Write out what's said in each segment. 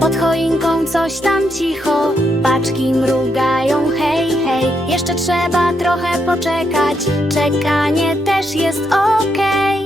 Pod choinką coś tam cicho, paczki mrugają, hej, hej. Jeszcze trzeba trochę poczekać, czekanie też jest okej.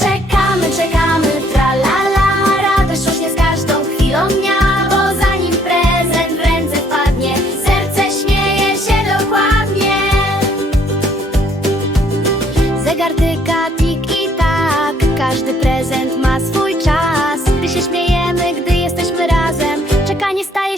Czekamy, czekamy, tra la la, radość rośnie z każdą chwilą dnia, bo zanim prezent w ręce wpadnie, serce śmieje się dokładnie. Zegar tyka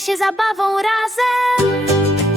się zabawą razem.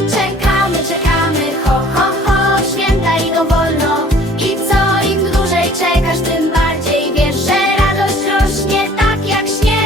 Czekamy, czekamy, ho, ho, ho, święta idą wolno. I co im dłużej czekasz, tym bardziej wiesz, że radość rośnie tak jak śnieg.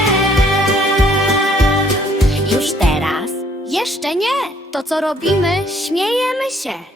Już teraz? Jeszcze nie. To co robimy, śmiejemy się.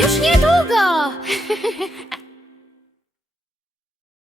Już niedługo!